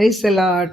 பிரைசலாட்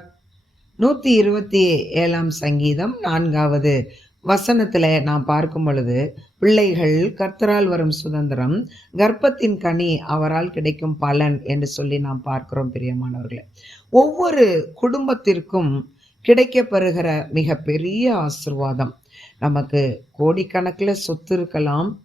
நூற்றி இருபத்தி ஏழாம் சங்கீதம் நான்காவது வசனத்தில் நாம் பார்க்கும் பொழுது பிள்ளைகள் கர்த்தரால் வரும் சுதந்திரம் கர்ப்பத்தின் கனி அவரால் கிடைக்கும் பலன் என்று சொல்லி நாம் பார்க்கிறோம் பிரியமானவர்களே. ஒவ்வொரு குடும்பத்திற்கும் கிடைக்கப்பெறுகிற மிகப்பெரிய ஆசிர்வாதம். நமக்கு கோடிக்கணக்கில் சொத்து இருக்கலாம்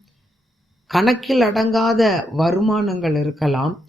கணக்கில் அடங்காத வருமானங்கள் இருக்கலாம்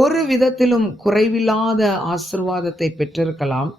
ஒரு விதத்திலும் குறைவில்லாத ஆசிர்வாதத்தை பெற்றிருக்கலாம்.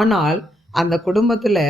ஆனால் அந்த குடும்பத்தில்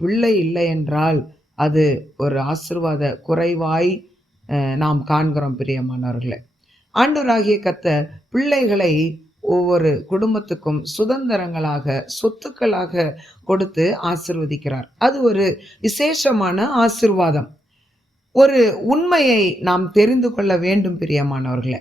பிள்ளை இல்லை என்றால் அது ஒரு ஆசிர்வாத குறைவாய் நாம் காண்கிறோம் பிரியமானவர்களே. ஆண்டவராகிய கத்த பிள்ளைகளை ஒவ்வொரு குடும்பத்துக்கும் சுதந்திரங்களாக சொத்துக்களாக கொடுத்து ஆசிர்வதிக்கிறார். அது ஒரு விசேஷமான ஆசிர்வாதம். ஒரு உண்மையை நாம் தெரிந்து கொள்ள வேண்டும் பிரியமானவர்களே.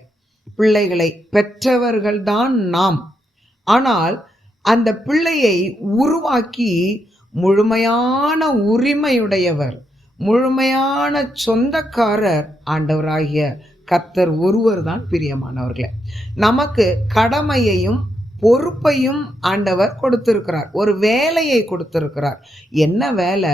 பிள்ளைகளை பெற்றவர்கள்தான் நாம். ஆனால் அந்த பிள்ளையை உருவாக்கி முழுமையான உரிமையுடையவர் முழுமையான சொந்தக்காரர் ஆண்டவராகிய கத்தர் ஒருவர் தான் பிரியமானவர்களே. நமக்கு கடமையையும் பொறுப்பையும் ஆண்டவர் கொடுத்திருக்கிறார். ஒரு வேலையை கொடுத்திருக்கிறார். என்ன வேலை?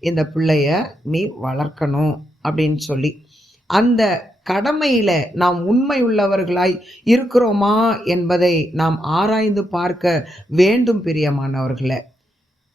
இந்த பிள்ளைய நீ வளர்க்கணும் அப்படின்னு சொல்லி. அந்த கடமையில் நாம் உண்மை உள்ளவர்களாய் இருக்கிறோமா என்பதை நாம் ஆராய்ந்து பார்க்க வேண்டும் பிரியமானவர்களை.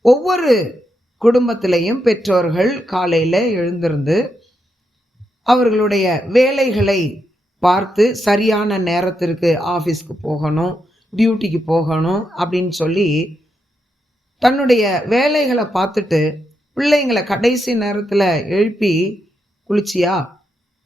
ஒவ்வொரு குடும்பத்திலையும் பெற்றோர்கள் காலையில் எழுந்திருந்து அவர்களுடைய வேலைகளை பார்த்து சரியான நேரத்திற்கு ஆஃபீஸ்க்கு போகணும் டியூட்டிக்கு போகணும் அப்படின்னு சொல்லி தன்னுடைய வேலைகளை பார்த்துட்டு பிள்ளைங்களை கடைசி நேரத்தில் எழுப்பி குளிச்சியா?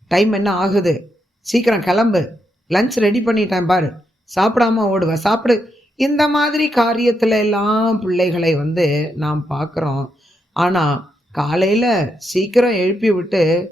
டைம் என்ன ஆகுது? சீக்கிரம் கிளம்பு. லஞ்ச் ரெடி பண்ணிட்டேன் பாரு. சாப்பிடாம ஓடுவ. சாப்பிடு. இந்த மாதிரி காரியத்தில் எல்லாம் பிள்ளைகளை வந்து நாம் பார்க்குறோம். ஆனால் காலையில் சீக்கிரம் எழுப்பி விட்டு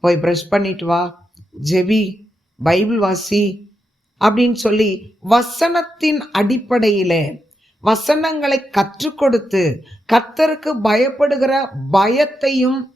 போய் ப்ரெஷ் பண்ணிட்டு வா. ஜெபி பைபிள் வாசி அப்படின்னு சொல்லி வசனத்தின் அடிப்படையில் வசனங்களை கற்றுக் கொடுத்து கத்தருக்கு பயப்படுகிற பயத்தையும்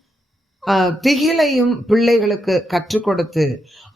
திகிலையும் பிள்ளைகளுக்கு கற்றுக் கொடுத்து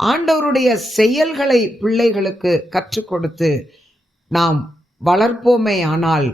ஆண்டவருடைய செயல்களை பிள்ளைகளுக்கு கற்றுக் கொடுத்து நாம் வளர்ப்போமே ஆனால்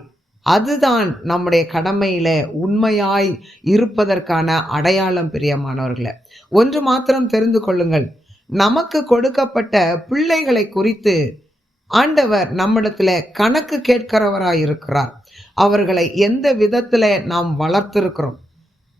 அதுதான் நம்முடைய கடமையில உண்மையாய் இருப்பதற்கான அடையாளம் பிரியமானவர்களை. ஒன்று மாத்திரம் தெரிந்து கொள்ளுங்கள். நமக்கு கொடுக்கப்பட்ட பிள்ளைகளை குறித்து ஆண்டவர் நம்மிடத்துல கணக்கு கேட்கிறவராய் இருக்கிறார் அவர்களை எந்த விதத்துல நாம் வளர்த்திருக்கிறோம்?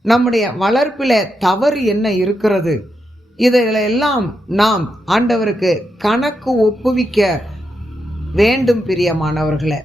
நம்முடைய வளர்ப்பில் தவறு என்ன இருக்கிறது? இதையெல்லாம் நாம் ஆண்டவருக்கு கணக்கு ஒப்புவிக்க வேண்டும் பிரியமானவர்களே.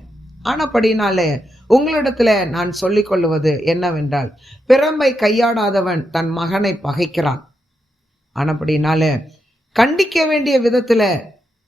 ஆனப்படினாலே உங்களிடத்தில் நான் சொல்லிக் கொள்வது என்னவென்றால் பிறம்பை கையாடாதவன் தன் மகனை பகைக்கிறான். ஆனப்படினாலே கண்டிக்க வேண்டிய விதத்தில்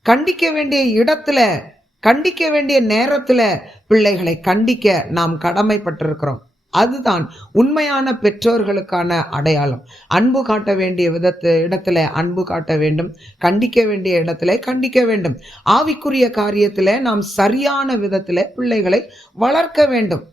கண்டிக்க வேண்டிய இடத்துல கண்டிக்க வேண்டிய நேரத்தில் பிள்ளைகளை கண்டிக்க நாம் கடமைப்பட்டிருக்கிறோம். அதுதான் உண்மையான பெற்றோர்களுக்கான அடையாளம். அன்பு காட்ட வேண்டிய விதத்து இடத்துல அன்பு காட்ட வேண்டும் கண்டிக்க வேண்டிய இடத்துல கண்டிக்க வேண்டும். ஆவிக்குரிய காரியத்தில் நாம் சரியான விதத்தில் பிள்ளைகளை வளர்க்க வேண்டும்.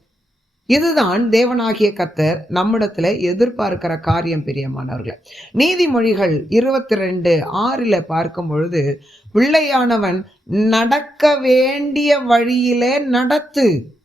இதுதான் தேவனாகிய கத்தர் நம்மிடத்துல எதிர்பார்க்கிற காரியம் பிரியமானவர்களே. நீதிமொழிகள் இருபத்தி ரெண்டு ஆறில் பார்க்கும் பொழுது பிள்ளையானவன் நடக்க வேண்டிய வழியிலே நடத்து.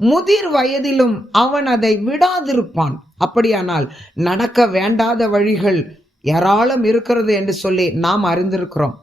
முதிர் வயதிலும் அவன் அதை விடாதிருப்பான். அப்படியானால் நடக்க வேண்டாத வழிகள் ஏராளம் இருக்கிறது என்று சொல்லி நாம் அறிந்திருக்கிறோம்.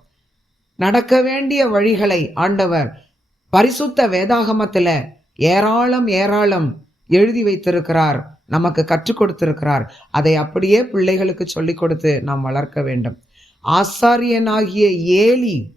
நடக்க வேண்டிய வழிகளை ஆண்டவர் பரிசுத்த வேதாகமத்தில் ஏராளம் ஏராளம் எழுதி வைத்திருக்கிறார். நமக்கு கற்றுக் கொடுத்திருக்கிறார். அதை அப்படியே பிள்ளைகளுக்கு சொல்லிக் கொடுத்து நாம் வளர்க்க வேண்டும். ஆசாரியனாகிய ஏலி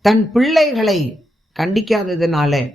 தன் பிள்ளைகளை கண்டிக்காததினால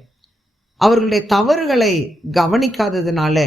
அவர்களுடைய தவறுகளை கவனிக்காததுனால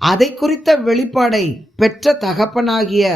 அதை குறித்த வெளிப்பாடை பெற்ற தகப்பனாகிய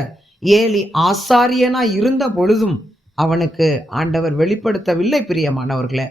ஏலி ஆசாரியனா இருந்த பொழுதும் அவனுக்கு ஆண்டவர் வெளிப்படுத்தவில்லை பிரியமானவர்களே.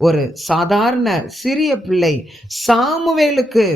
ஒரு சாதாரண சிறிய பிள்ளை சாமுவேலுக்கு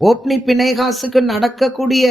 ஓப்னி பிணைகாசுக்கு நடக்கக்கூடிய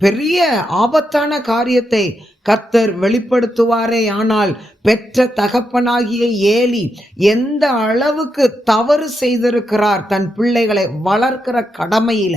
பெரிய ஆபத்தான காரியத்தை கத்தர் வெளிப்படுத்துவாரே ஆனால் பெற்ற தகப்பனாகிய ஏலி எந்த அளவுக்கு தவறு செய்திருக்கிறார் தன் பிள்ளைகளை வளர்க்கிற கடமையில?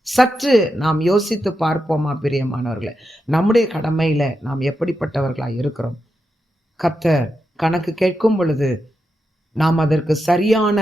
சற்று நாம் யோசித்து பார்ப்போமா பிரியமானவர்களை? நம்முடைய கடமையில நாம் எப்படிப்பட்டவர்களா இருக்கிறோம்? கத்தர் கணக்கு கேட்கும் பொழுது நாம் அதற்கு சரியான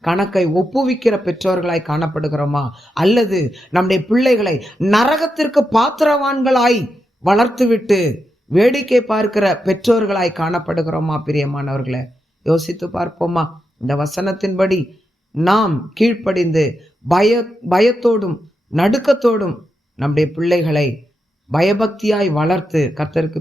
கணக்கை ஒப்புவிக்கிற பெற்றோர்களாய் காணப்படுகிறோமா? அல்லது நம்முடைய பிள்ளைகளை நரகத்திற்கு பாத்திரவான்களாய் வளர்த்துவிட்டு வேடிக்கை பார்க்கிற பெற்றோர்களாய் காணப்படுகிறோமா பிரியமானவர்களை? யோசித்து பார்ப்போமா? இந்த வசனத்தின்படி நாம் கீழ்ப்படிந்து பய பயத்தோடும் நடுக்கத்தோடும் நம்முடைய பிள்ளைகளை பயபக்தியாய் வளர்த்து கர்த்தருக்கு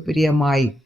பிரியமாய்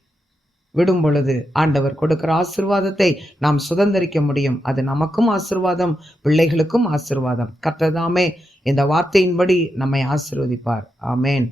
விடும் பொழுது ஆண்டவர் கொடுக்கிற ஆசிர்வாதத்தை நாம் சுதந்திரிக்க முடியும். அது நமக்கும் ஆசிர்வாதம் பிள்ளைகளுக்கும் ஆசிர்வாதம். கர்த்ததாமே இந்த வார்த்தையின்படி நம்மை ஆசிர்வதிப்பார். ஆமேன்.